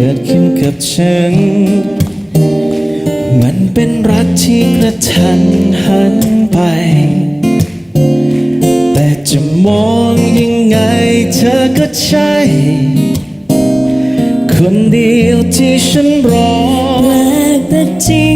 กิดขึ้นกับฉัน มันเป็นรักที่กระทันหันไป แต่จะมองยังไงเธอก็ใช่ คนเดียวที่ฉันรอแปลกแต่จริง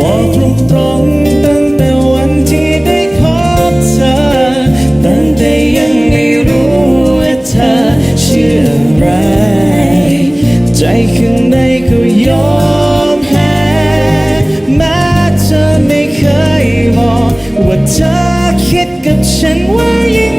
บอกตรงตตั้งแต่วันที่ได้พบเธอ ตั้งแต่ยังไม่รู้ว่าเธอเชื่ออะไร ใจข้างในก็ยอมแพ้แม้เธไม่เคยบอกว่าเธอคิดกับฉันว่ายัง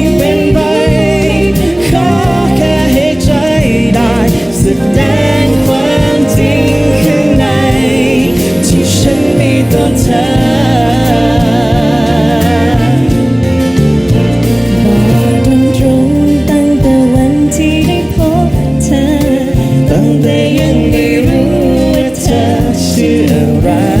รัก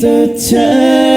แต่เธอ